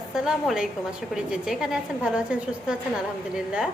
আসসালামু আলাইকুম। আশা করি যে যেখানে আছেন, ভালো আছেন, সুস্থ আছেন, আলহামদুলিল্লাহ।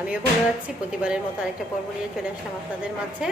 আমিও ভালো আছি। প্রতিবারের মতো আরেকটা পর্ব নিয়ে চলে আসলাম আপনাদের মাঝে।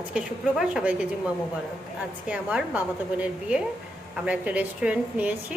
আজকে শুক্রবার, সবাইকে জুম্মা মোবারক। আজকে আমার মামাতো বোনের বিয়ে। আমরা একটা রেস্টুরেন্ট নিয়েছি।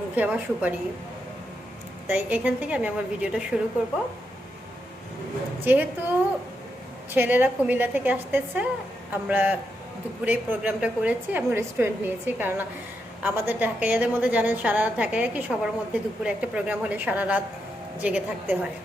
মুখে আমার সুপারি। তাই এখান থেকে আমি আমার ভিডিওটা শুরু করব। যেহেতু ছেলেরা কুমিল্লা থেকে আসতেছে, আমরা দুপুরে প্রোগ্রামটা করেছি এবং রেস্টুরেন্ট নিয়েছি। কারণ আমাদের ঢাকাইয়াদের মধ্যে জানেন, সারা রাত ঢাকাইয়া কি সবার মধ্যে দুপুরে একটা প্রোগ্রাম হলে সারা রাত জেগে থাকতে হয়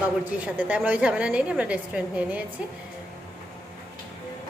বাবুর্চির সাথে। তাই আমরা ওই ঝামেলা নিয়ে আমরা রেস্টুরেন্ট নিয়ে নিয়েছি।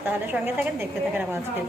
তাহলে সঙ্গে থাকেন, দেখতে থাকেন আমার আজকের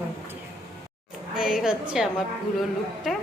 এই হচ্ছে আমার পুরো লুকটা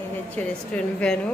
এই হচ্ছে রেস্টুরেন্ট ভ্যানু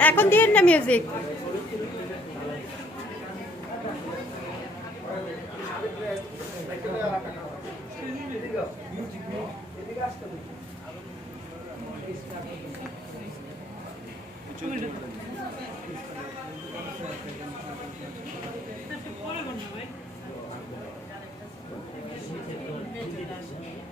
এখন দিন না মিউজিক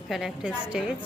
এখানে একটা স্টেজ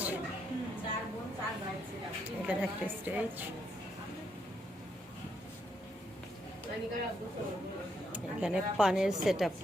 এখানে একটা স্টেজ এখানে পানের সেট আপ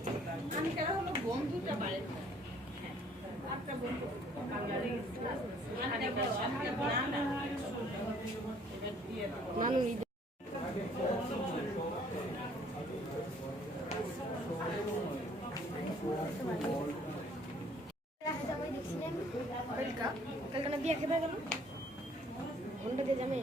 ঘন্টাতে জামে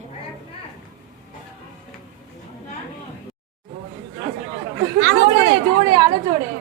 আরও জোরে জোরে আরও জোরে।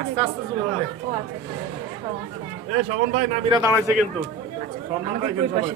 আস্তে আস্তে চলে ও আচ্ছা এ শবন ভাই নামিরা দাঁড়াইছে কিন্তু। সম্মান রাখবেন সবাই।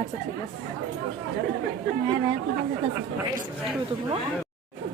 আচ্ছা ঠিক আছে।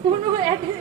কোনো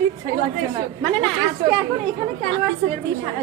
ইচ্ছাই লাগছে না। মানে না আজকে এখন এখানে কেন আসছে?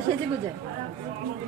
সেজে গুজে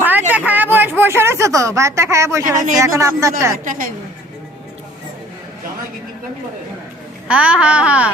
ভাতটা খায়া বসে বসে রয়েছে তো? ভাতটা খায়া বসে রয়েছে এখন আপনারটা। হ্যাঁ হ্যাঁ হ্যাঁ।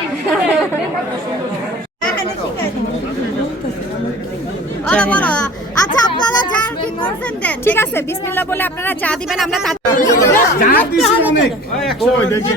আচ্ছা আপনারা যা ঠিক করছেন দেন? ঠিক আছে বিসমিল্লাহ বলে আপনারা চা দিবেন আমরা দিছি অনেক। দেখি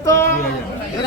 তো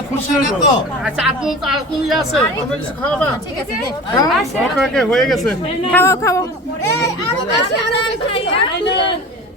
খুশি হইব আচ্ছা আপনি আপনি আছে? কোনো কিছু খাওয়াবা? ঠিক আছে ওকে হয়ে? গেছে। খাও খাও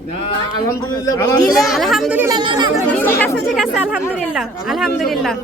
না। আলহামদুলিল্লাহ আলহামদুলিল্লাহ আলহামদুলিল্লাহ আলহামদুলিল্লাহ।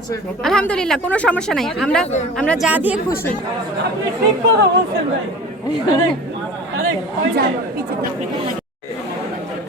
আলহামদুলিল্লাহ কোনো সমস্যা নাই। আমরা আমরা যা দিয়ে খুশি।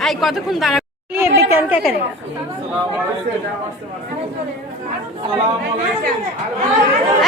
আই কতক্ষণ দাঁড়া ये विज्ञान क्या करेगा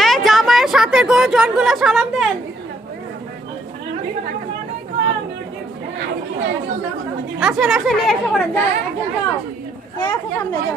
এই জামাইয়ের সাথে গো জনগুলো সালাম দেন আসেন আসেন নিয়ে এসে করেন যাও একজন যাও কে আছে সামনে যাও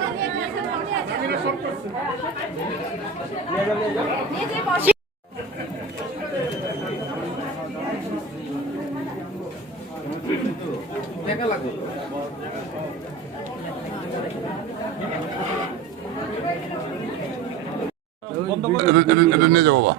এটা এটা- এটা নিয়ে যাব বা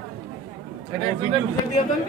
এটা ভিডিও দিয়ে দেন?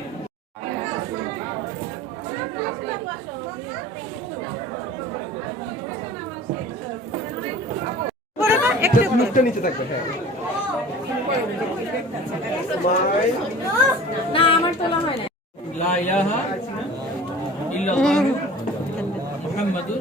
না আমার তোলা হয় না। লা ইলাহা ইল্লাল্লাহ মোহাম্মদুর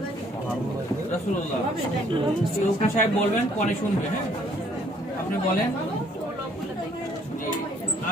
রাসূলুল্লাহ রুকনা সাহেব বলবেন পরে শুনবে হ্যাঁ? আপনি বলেন।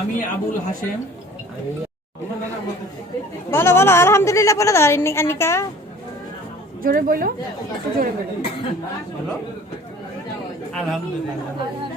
আমি আবুল হাসেম বলো বলো আলহামদুলিল্লাহ বলে আন্নিকা জোরে বলো জোরে বলো।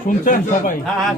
শুনছেন সবাই? হ্যাঁ হ্যাঁ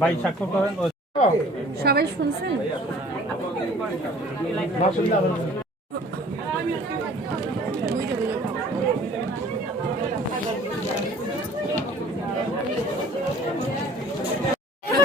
ভাই স্বাক্ষর করেন সবাই শুনছেন?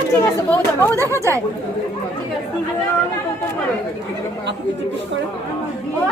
ঠিক আছে বউ বউ দেখা যায়।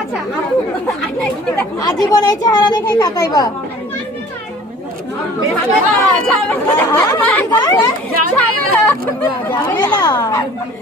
আচ্ছা আজীবন এই চেহারা দেখে কাটাইবা।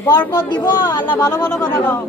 বরকত দিব আল্লাহ ভালো ভালো কথা দাও।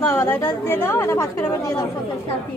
দাও, এটা দিয়ে দাও এটা ভাজ করে দিয়ে দাও সব সাথী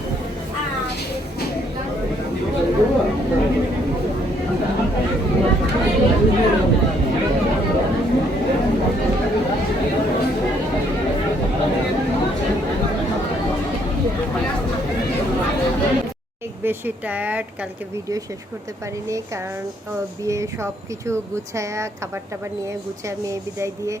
অনেক বেশি টায়ার্ড কালকে ভিডিও শেষ করতে পারিনি কারণ বিয়ে সব কিছু গুছায়া খাবার টাবার নিয়ে গুছায়া মেয়ে বিদায় দিয়ে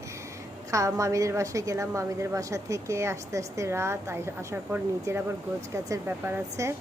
খা, মামিদের বাসায় গেলাম। মামিদের বাসা থেকে আস্তে আস্তে রাত আস- আসার পর নিজের আবার গোছ গাছের ব্যাপার আছে।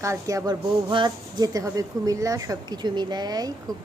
কালকে আবার বউ ভাত, যেতে হবে কুমিল্লা সব কিছু মিলাই খুব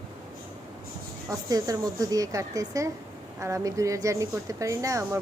অস্থিরতার মধ্য দিয়ে কাটতেছে। আর আমি দূরের জার্নি করতে পারি না, আমার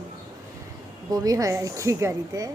বমি হয় আর কি গাড়িতে।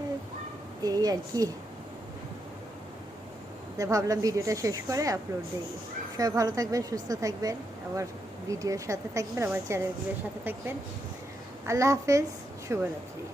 এই আর কি। তাই ভাবলাম ভিডিওটা শেষ করে আপলোড দিই। সবাই ভালো থাকবেন, সুস্থ থাকবেন, আমার ভিডিওর সাথে থাকবেন, আমার চ্যানেলগুলোর সাথে থাকবেন। আল্লাহ হাফেজ, শুভরাত্রি।